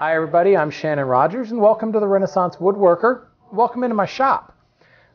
Hi, everybody. I'm Shannon Rogers, and welcome to the Renaissance Woodworker. Welcome into my shop.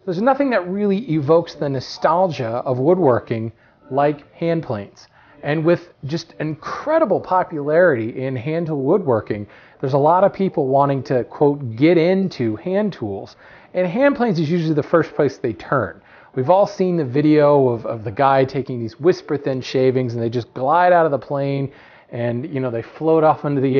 There's nothing that really evokes the nostalgia of woodworking like hand planes. And with just incredible popularity in hand tool woodworking, there's a lot of people wanting to, quote, get into hand tools. And hand planes is usually the first place they turn. We've all seen the video of, of the guy taking these whisper thin shavings and they just glide out of the plane and you know they float off into the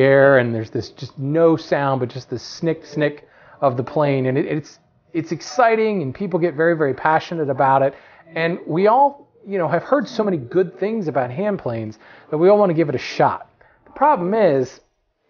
air and there's this just no sound but just the snick snick of the plane and it, it's it's exciting and people get very very passionate about it. And we all you know have heard so many good things about hand planes that we all want to give it a shot. The problem is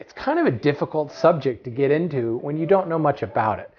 it's kind of a difficult subject to get into when you don't know much about it.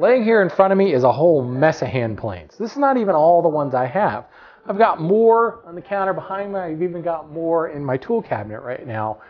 Laying here in front of me is a whole mess of hand planes. This is not even all the ones i have I've got more on the counter behind me. I've even got more in my tool cabinet right now.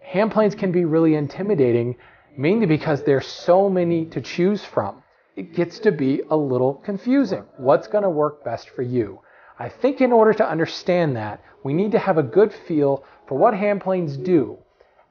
Hand planes can be really intimidating, mainly because there's so many to choose from. It gets to be a little confusing. What's going to work best for you? I think in order to understand that, we need to have a good feel for what hand planes do.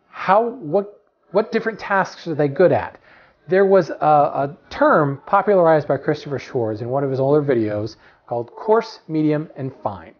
How, what, what different tasks are they good at? There was a, a term popularized by Christopher Schwarz in one of his older videos called coarse, medium, and fine.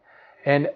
And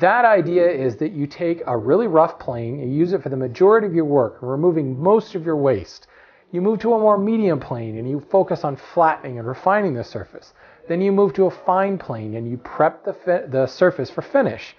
that idea is that you take a really rough plane, you use it for the majority of your work, removing most of your waste. You move to a more medium plane and you focus on flattening and refining the surface. Then you move to a fine plane and you prep the, fi- the surface for finish.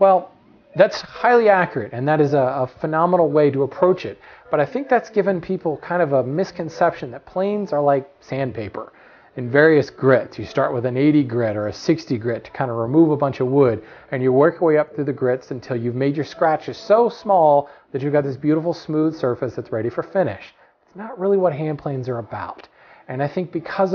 Well, that's highly accurate and that is a, a phenomenal way to approach it. But I think that's given people kind of a misconception that planes are like sandpaper in various grits. You start with an 80 grit or a 60 grit to kind of remove a bunch of wood, and you work your way up through the grits until you've made your scratches so small that you've got this beautiful smooth surface that's ready for finish. It's not really what hand planes are about. And I think because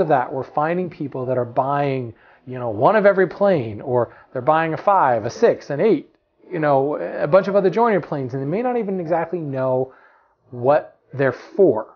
of that, we're finding people that are buying, you know, one of every plane, or they're buying a five, a six, an eight, you know, a bunch of other joiner planes, and they may not even exactly know what they're for.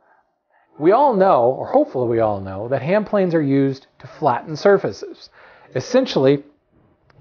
We all know, or hopefully we all know, that hand planes are used to flatten surfaces. Essentially,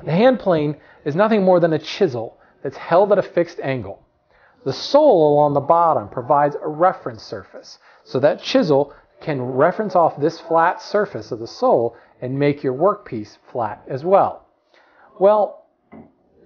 the hand plane is nothing more than a chisel that's held at a fixed angle. The sole along the bottom provides a reference surface, so that chisel can reference off this flat surface of the sole and make your workpiece flat as well. Well,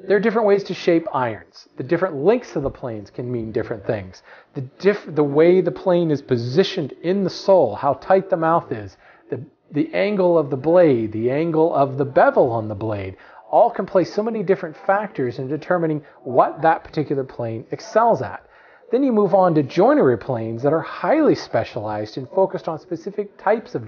there are different ways to shape irons. The different lengths of the planes can mean different things. The, diff- the way the plane is positioned in the sole, how tight the mouth is, the, the angle of the blade, the angle of the bevel on the blade, all can play so many different factors in determining what that particular plane excels at. Then you move on to joinery planes that are highly specialized and focused on specific types of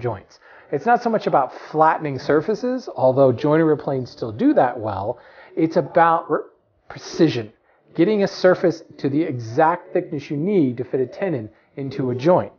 joints. It's not so much about flattening surfaces, although joinery planes still do that well. It's about re- precision, getting a surface to the exact thickness you need to fit a tenon into a joint.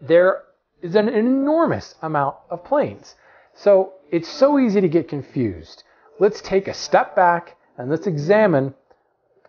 There is an enormous amount of planes. So it's so easy to get confused. Let's take a step back and let's examine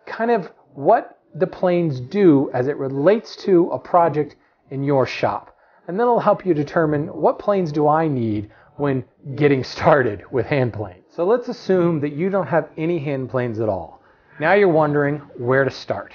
kind of what the planes do as it relates to a project in your shop. And then it'll help you determine what planes do I need when getting started with hand planes. So let's assume that you don't have any hand planes at all. Now you're wondering where to start.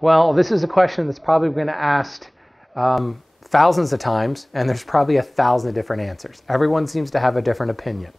Well, this is a question that's probably been asked um, thousands of times, and there's probably a thousand different answers. Everyone seems to have a different opinion.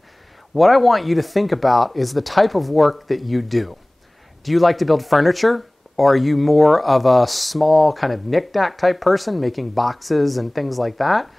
What I want you to think about is the type of work that you do. Do you like to build furniture? Or are you more of a small kind of knickknack type person making boxes and things like that?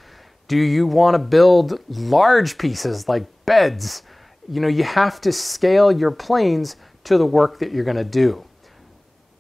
Do you want to build large pieces like beds? You know, you have to scale your planes to the work that you're going to do.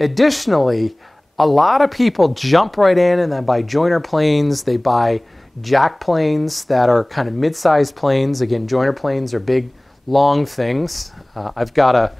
Additionally, a lot of people jump right in and then buy joiner planes. They buy jack planes that are kind of mid-sized planes. Again, joiner planes are big, long things. Uh, I've got a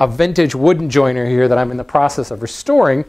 a vintage wooden joiner here that I'm in the process of restoring,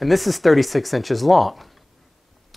and this is 36 inches long.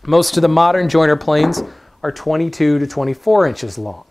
Most of the modern joiner planes are 22 to 24 inches long.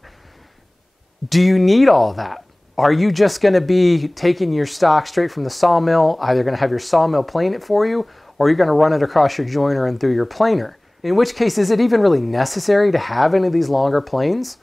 Do you need all that? Are you just going to be taking your stock straight from the sawmill, either going to have your sawmill plane it for you, or you're going to run it across your joiner and through your planer? In which case, is it even really necessary to have any of these longer planes?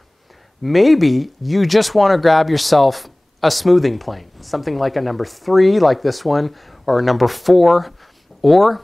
Maybe you just want to grab yourself a smoothing plane, something like a number three, like this one, or a number four, or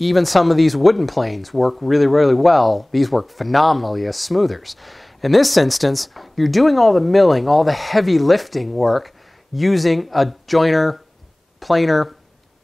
even some of these wooden planes work really, really well. These work phenomenally as smoothers. In this instance, you're doing all the milling, all the heavy lifting work using a joiner, planer,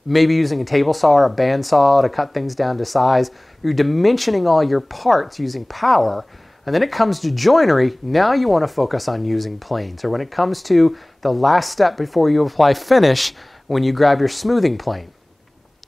maybe using a table saw or a bandsaw to cut things down to size. You're dimensioning all your parts using power. And then it comes to joinery, now you want to focus on using planes. Or when it comes to the last step before you apply finish, when you grab your smoothing plane.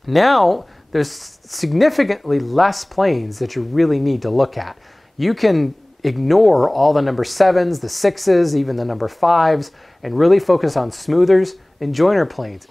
Now, there's significantly less planes that you really need to look at. You can ignore all the number sevens, the sixes, even the number fives, and really focus on smoothers and joiner planes.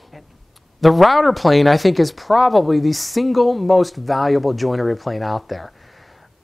The router plane, I think, is probably the single most valuable joinery plane out there.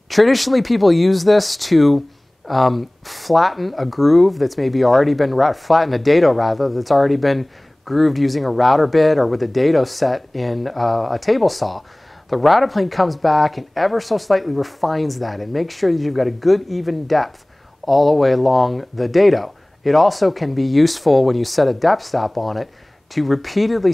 Traditionally, people use this to um, flatten a groove that's maybe already been, flatten a dado rather, that's already been grooved using a router bit or with a dado set in uh, a table saw. The router plane comes back and ever so slightly refines that and makes sure that you've got a good even depth all the way along the dado. It also can be useful when you set a depth stop on it to repeatedly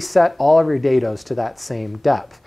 set all of your dados to that same depth.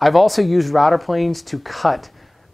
I've also used router planes to cut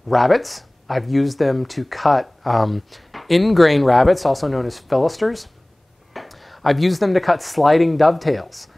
rabbets. I've used them to cut um, in-grain rabbets, also known as fillisters. I've used them to cut sliding dovetails.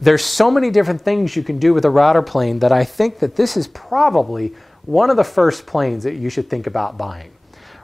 There's so many different things you can do with a router plane that I think that this is probably one of the first planes that you should think about buying.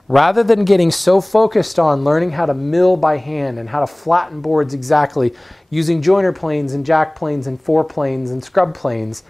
Rather than getting so focused on learning how to mill by hand and how to flatten boards exactly using joiner planes and jack planes and fore planes and scrub planes,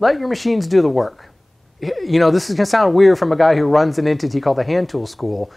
let your machines do the work. You know, this is going to sound weird from a guy who runs an entity called the Hand Tool School,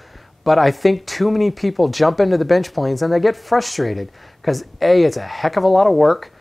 but I think too many people jump into the bench planes and they get frustrated because A, it's a heck of a lot of work.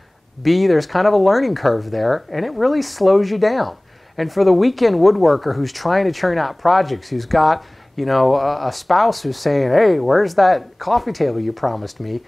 B, there's kind of a learning curve there and it really slows you down. And for the weekend woodworker who's trying to churn out projects, who's got, you know, a, a spouse who's saying, hey, where's that coffee table you promised me?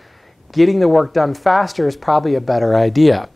Getting the work done faster is probably a better idea.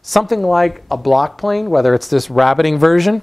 Something like a block plane, whether it's this rabbeting version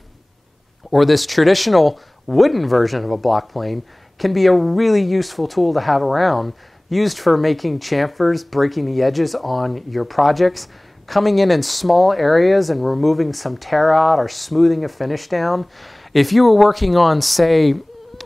or this traditional wooden version of a block plane, can be a really useful tool to have around, used for making chamfers, breaking the edges on your projects, coming in in small areas and removing some tear out or smoothing a finish down. If you were working on, say,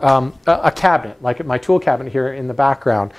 um, a, cabinet, like my tool cabinet here in the background,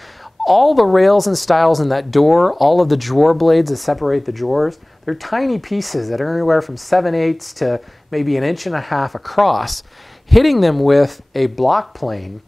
all the rails and stiles in that door, all of the drawer blades that separate the drawers, they're tiny pieces that are anywhere from 7 eighths to maybe an inch and a half across. Hitting them with a block plane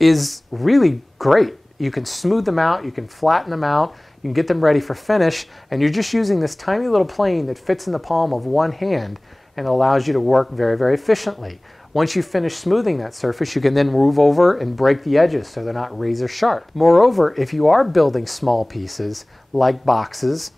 is really great. You can smooth them out, you can flatten them out, you can get them ready for finish, and you're just using this tiny little plane that fits in the palm of one hand and allows you to work very, very efficiently. Once you finish smoothing that surface, you can then move over and break the edges so they're not razor sharp. Moreover, if you are building small pieces like boxes,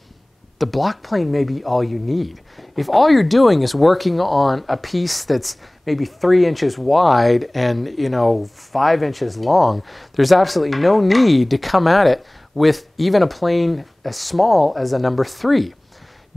the block plane may be all you need. If all you're doing is working on a piece that's maybe three inches wide and you know five inches long, there's absolutely no need to come at it with even a plane as small as a number three.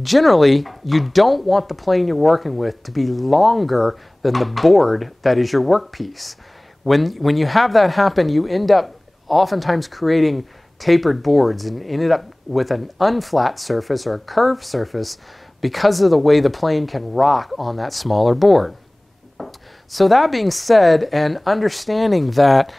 Generally, you don't want the plane you're working with to be longer than the board that is your workpiece. When, when you have that happen, you end up oftentimes creating tapered boards and ended up with an unflat surface or a curved surface because of the way the plane can rock on that smaller board. So that being said, and understanding that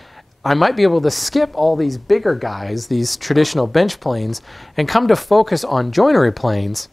I might be able to skip all these bigger guys, these traditional bench planes, and come to focus on joinery planes,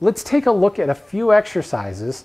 let's take a look at a few exercises.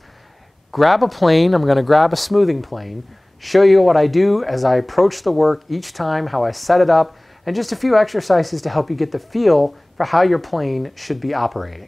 Grab a plane, I'm going to grab a smoothing plane, show you what I do as I approach the work each time, how I set it up, and just a few exercises to help you get the feel for how your plane should be operating.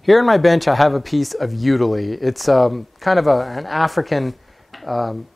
Here in my bench, I have a piece of Utile. It's um, kind of a, an African um,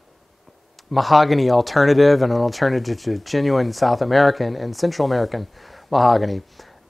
mahogany alternative and an alternative to genuine South American and Central American mahogany.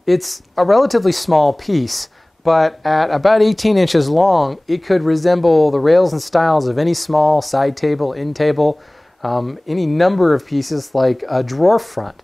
It's a relatively small piece, but at about 18 inches long, it could resemble the rails and stiles of any small side table, end table, um, any number of pieces like a drawer front.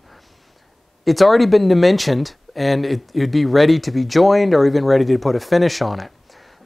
It's already been dimensioned and it, would be ready to be joined or even ready to put a finish on it.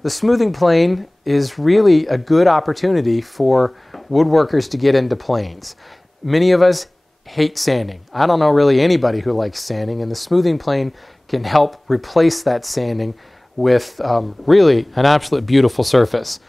The smoothing plane is really a good opportunity for woodworkers to get into planes. Many of us hate sanding. I don't know really anybody who likes sanding, and the smoothing plane can help replace that sanding with um, really an absolute beautiful surface.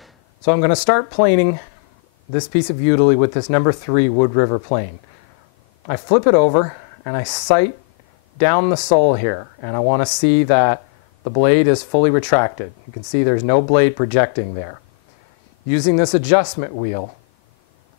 So I'm going to start planing this piece of Utile with this number three WoodRiver plane. I flip it over and I sight down the sole here and I want to see that the blade is fully retracted. You can see there's no blade projecting there. Using this adjustment wheel,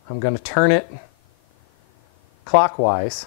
I'm going to turn it clockwise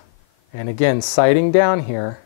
and again sighting down here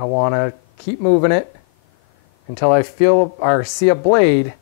I want to keep moving it until I feel or see a blade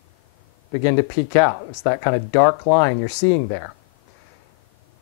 begin to peek out. It's that kind of dark line you're seeing there.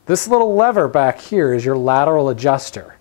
This little lever back here is your lateral adjuster.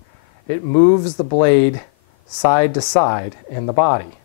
It moves the blade side to side in the body.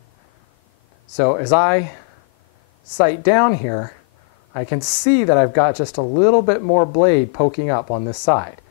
So as I sight down here, I can see that I've got just a little bit more blade poking up on this side.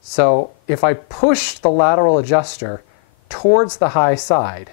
So if I push the lateral adjuster towards the high side,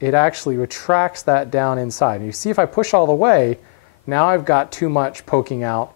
it actually retracts that down inside. And you see if I push all the way, now I've got too much poking out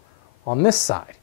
on this side.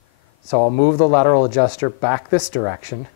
So I'll move the lateral adjuster back this direction.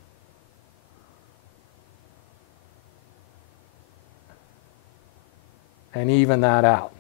And even that out.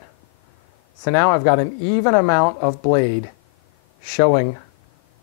So now I've got an even amount of blade showing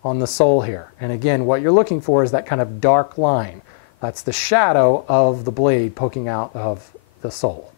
on the sole here. And again, what you're looking for is that kind of dark line. That's the shadow of the blade poking out of the sole.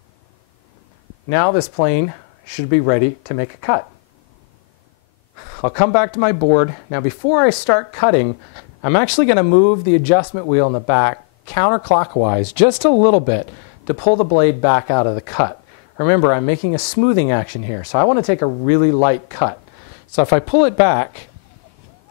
Now this plane should be ready to make a cut. I'll come back to my board. Now before I start cutting, I'm actually going to move the adjustment wheel in the back counterclockwise just a little bit to pull the blade back out of the cut. Remember, I'm making a smoothing action here, so I want to take a really light cut. So if I pull it back,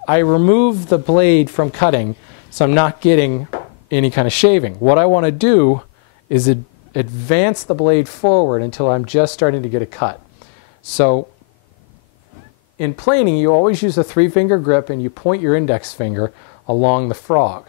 I remove the blade from cutting, so I'm not getting any kind of shaving. What I want to do is ad advance the blade forward until I'm just starting to get a cut. So in planing, you always use a three finger grip and you point your index finger along the frog.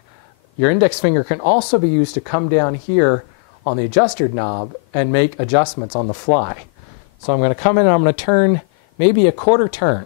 Your index finger can also be used to come down here on the adjuster knob and make adjustments on the fly. So I'm going to come in and I'm going to turn maybe a quarter turn.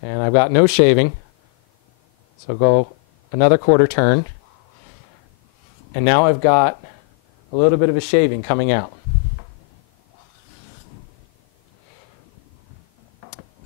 And I've got no shaving. So go another quarter turn, and now I've got a little bit of a shaving coming out.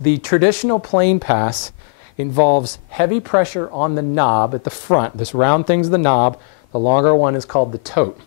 The traditional plane pass involves heavy pressure on the knob at the front. This round thing's the knob. The longer one is called the tote.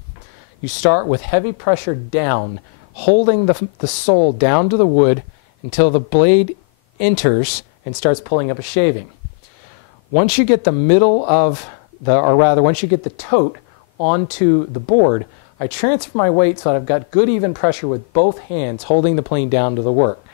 You start with heavy pressure down, holding the, the sole down to the wood until the blade enters and starts pulling up a shaving. Once you get the middle of the, or rather, once you get the tote onto the board, I transfer my weight so that I've got good even pressure with both hands holding the plane down to the work.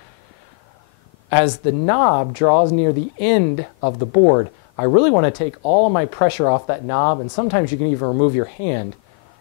As the knob draws near the end of the board, I really want to take all of my pressure off that knob, and sometimes you can even remove your hand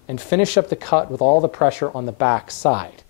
and finish up the cut with all the pressure on the back side.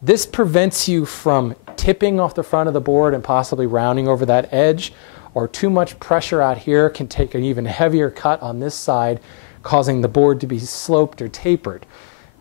This prevents you from tipping off the front of the board and possibly rounding over that edge, or too much pressure out here can take an even heavier cut on this side, causing the board to be sloped or tapered.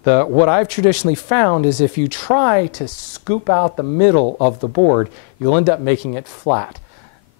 The, what I've traditionally found is if you try to scoop out the middle of the board, you'll end up making it flat.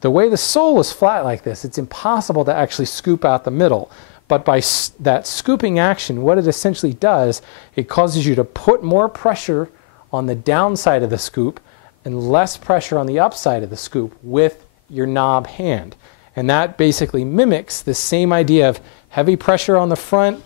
The way the sole is flat like this, it's impossible to actually scoop out the middle. But by that scooping action, what it essentially does, it causes you to put more pressure on the downside of the scoop and less pressure on the upside of the scoop with your knob hand. And that basically mimics the same idea of heavy pressure on the front,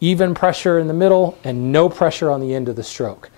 even pressure in the middle, and no pressure on the end of the stroke.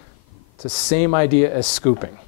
It's the same idea as scooping.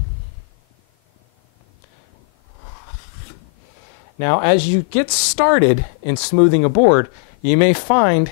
Now, as you get started in smoothing a board, you may find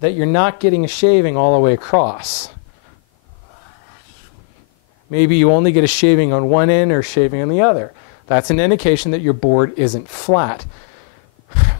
that you're not getting a shaving all the way across. Maybe you only get a shaving on one end or shaving on the other. That's an indication that your board isn't flat.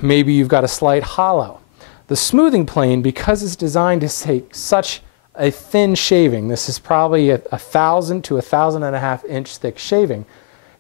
Maybe you've got a slight hollow. The smoothing plane, because it's designed to take such a thin shaving, this is probably a, a thousand to a thousand and a half inch thick shaving,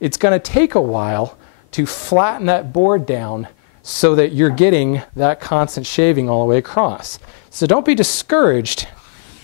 it's going to take a while to flatten that board down so that you're getting that constant shaving all the way across. So don't be discouraged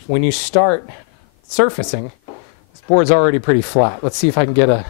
when you start surfacing. This board's already pretty flat. Let's see if I can get a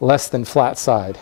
less than flat side.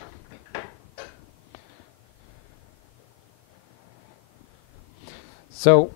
So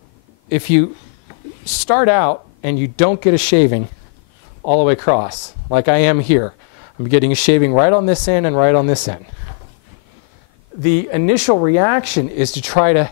if you start out and you don't get a shaving all the way across, like I am here, I'm getting a shaving right on this end and right on this end. The initial reaction is to try to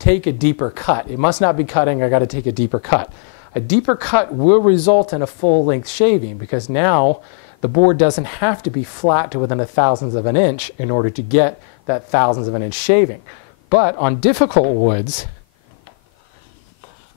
take a deeper cut. It must not be cutting, I got to take a deeper cut. A deeper cut will result in a full length shaving because now the board doesn't have to be flat to within a thousandth of an inch in order to get that thousandth of an inch shaving. But on difficult woods,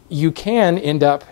you can end up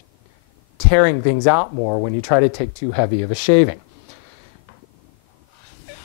tearing things out more when you try to take too heavy of a shaving.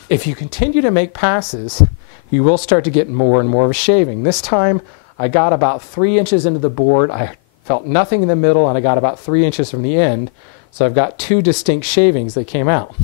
If you continue to make passes, you will start to get more and more of a shaving. This time I got about three inches into the board. I felt nothing in the middle and I got about three inches from the end. So I've got two distinct shavings that came out.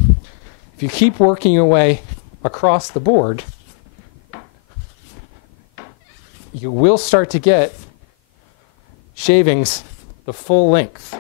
If you keep working your way across the board, you will start to get shavings the full length.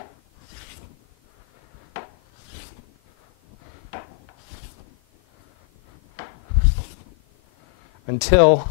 Until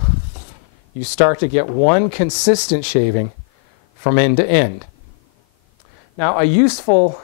you start to get one consistent shaving from end to end. Now, a useful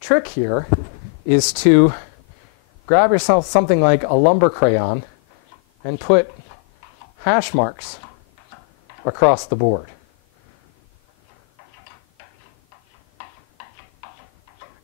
trick here is to grab yourself something like a lumber crayon and put hash marks across the board.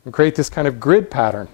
And create this kind of grid pattern.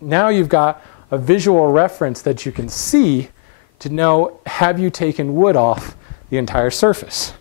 Now you've got a visual reference that you can see to know have you taken wood off the entire surface.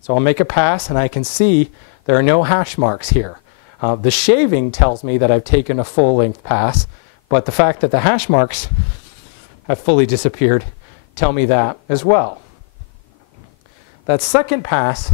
So I'll make a pass and I can see there are no hash marks here. Uh, the shaving tells me that I've taken a full length pass, but the fact that the hash marks have fully disappeared tell me that as well. That second pass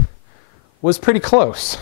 was pretty close,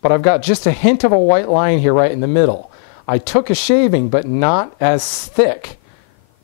but I've got just a hint of a white line here right in the middle. I took a shaving, but not as thick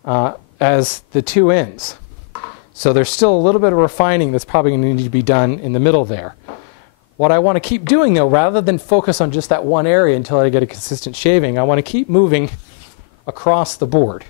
uh, as the two ends. So there's still a little bit of refining that's probably going to need to be done in the middle there. What I want to keep doing though, rather than focus on just that one area until I get a consistent shaving, I want to keep moving across the board.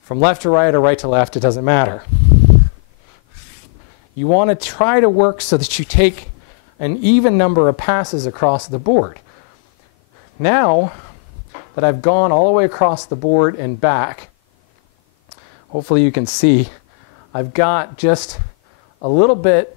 From left to right or right to left, it doesn't matter. You want to try to work so that you take an even number of passes across the board. Now that I've gone all the way across the board and back, hopefully you can see, I've got just a little bit,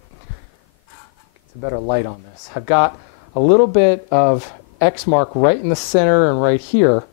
it's a better light on this, I've got a little bit of X mark right in the center and right here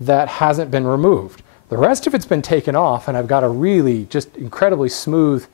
that hasn't been removed. The rest of it's been taken off and I've got a really just incredibly smooth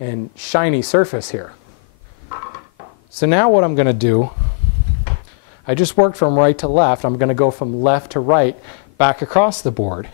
and shiny surface here. So now what I'm going to do, I just worked from right to left. I'm going to go from left to right back across the board.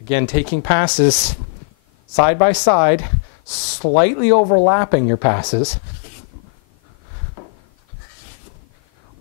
Again, taking passes side by side, slightly overlapping your passes.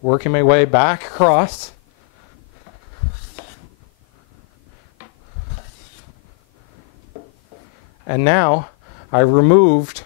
Working my way back across. And now I removed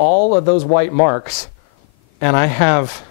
all of those white marks and I have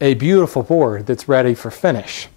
a beautiful board that's ready for finish.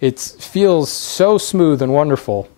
It feels so smooth and wonderful.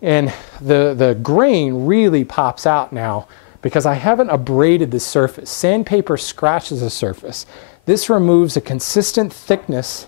And the, the grain really pops out now because I haven't abraded the surface. Sandpaper scratches the surface. This removes a consistent thickness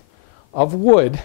of wood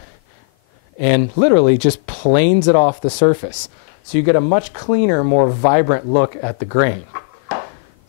and literally just planes it off the surface. So you get a much cleaner, more vibrant look at the grain.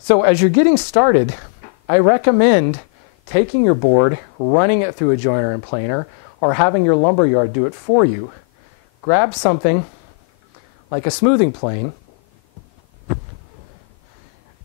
So as you're getting started, I recommend taking your board, running it through a joiner and planer, or having your lumber yard do it for you. Grab something like a smoothing plane,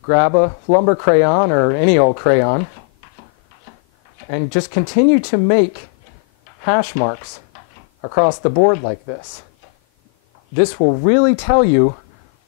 grab a lumber crayon or any old crayon, and just continue to make hash marks across the board like this. This will really tell you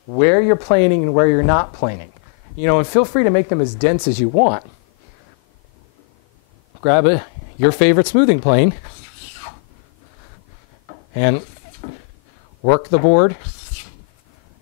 where you're planing and where you're not planing. You know, and feel free to make them as dense as you want. Grab a, your favorite smoothing plane and work the board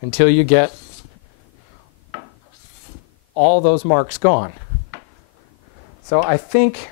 until you get all those marks gone. So I think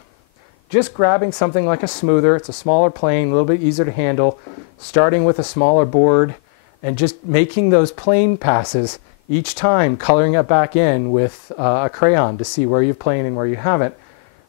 just grabbing something like a smoother, it's a smaller plane, a little bit easier to handle, starting with a smaller board and just making those plane passes each time, coloring it back in with uh, a crayon to see where you've planed and where you haven't,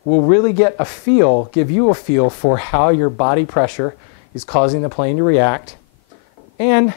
will really get a feel, give you a feel for how your body pressure is causing the plane to react. And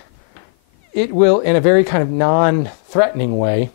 it will, in a very kind of non threatening way,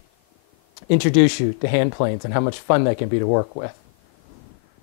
introduce you to hand planes and how much fun they can be to work with.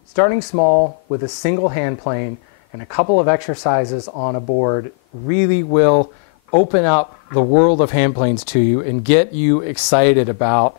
Starting small with a single hand plane and a couple of exercises on a board really will open up the world of hand planes to you and get you excited about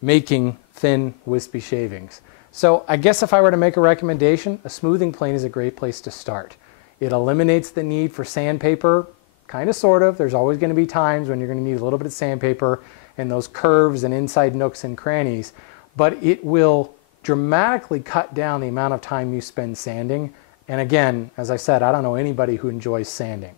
making thin, wispy shavings. So I guess if I were to make a recommendation, a smoothing plane is a great place to start. It eliminates the need for sandpaper, kind of sort of. There's always going to be times when you're going to need a little bit of sandpaper and those curves and inside nooks and crannies, but it will dramatically cut down the amount of time you spend sanding. And again, as I said, I don't know anybody who enjoys sanding.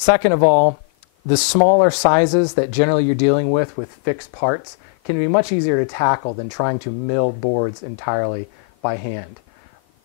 Second of all, the smaller sizes that generally you're dealing with with fixed parts can be much easier to tackle than trying to mill boards entirely by hand.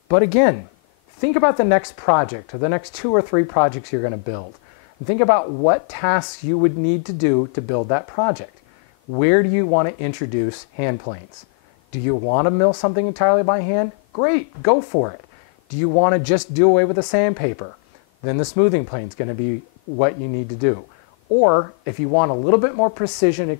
But again, think about the next project or the next two or three projects you're going to build. And think about what tasks you would need to do to build that project. Where do you want to introduce hand planes? Do you want to mill something entirely by hand? Great, go for it. Do you want to just do away with the sandpaper? Then the smoothing plane is going to be what you need to do. Or if you want a little bit more precision and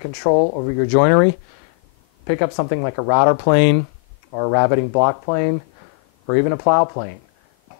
control over your joinery, pick up something like a router plane or a rabbeting block plane or even a plow plane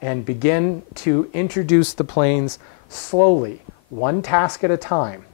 and begin to introduce the planes slowly, one task at a time.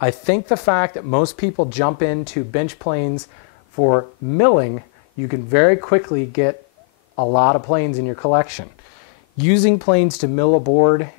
I think the fact that most people jump into bench planes for milling, you can very quickly get a lot of planes in your collection. Using planes to mill a board,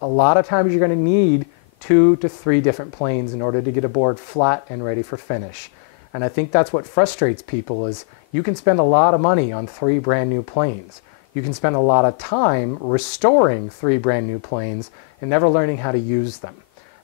a lot of times you're going to need two to three different planes in order to get a board flat and ready for finish. And I think that's what frustrates people is you can spend a lot of money on three brand new planes. You can spend a lot of time restoring three brand new planes and never learning how to use them.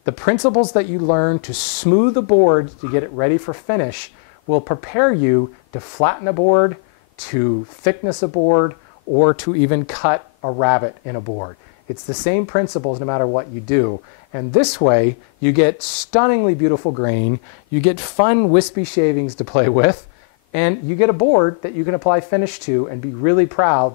The principles that you learn to smooth a board to get it ready for finish will prepare you to flatten a board, to thickness a board, or to even cut a rabbet in a board. It's the same principles no matter what you do. And this way, you get stunningly beautiful grain, you get fun wispy shavings to play with, and you get a board that you can apply finish to and be really proud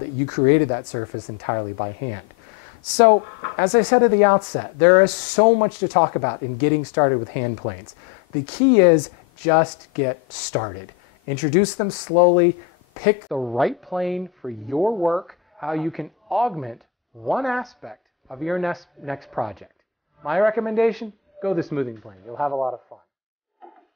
that you created that surface entirely by hand. So, as I said at the outset, there is so much to talk about in getting started with hand planes. The key is just get started. Introduce them slowly, pick the right plane for your work, how you can augment one aspect of your next, next project. My recommendation, go the smoothing plane. You'll have a lot of fun.